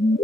Ой,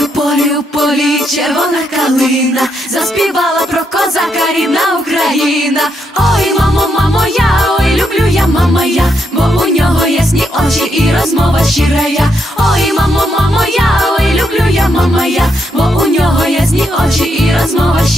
у полі, у полі, червона калина, заспівала про козака рідна Україна. Ой, мамо, мамо, я, ой, люблю я, мама я, бо у нього ясні очі і розмова щира я. Ой, мамо, мамо, я, ой, люблю я, мама я, бо у нього ясні очі і розмова щира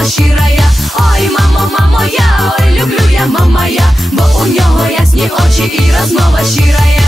розмова щира. Ой, мамо, мамо, я, ой, люблю я, мама я, бо у нього ясні очі і розмова щира.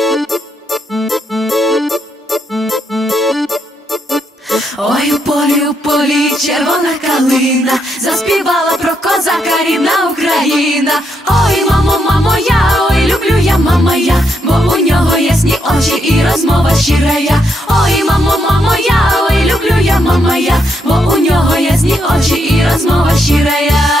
Ой, у полі, у полі, червона калина, заспівала про козака рідна Україна. Ой, мамо, мамо, я, ой, люблю я, мама я, бо у нього ясні очі і розмова щира я. Ой, мамо, мамо, я, ой, люблю я, мама я, бо у нього ясні очі і розмова щира я.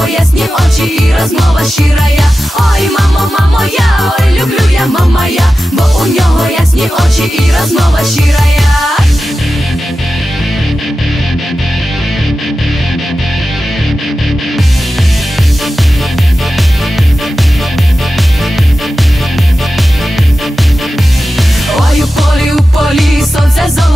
мамо, ясні очі і розмова щира я. Ой, мамо, мамо, я, ой, люблю я, мама я, бо у нього ясні очі і розмова щира я.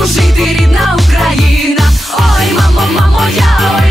дружити рідна Україна. Ой, мамо, мамо, я ой.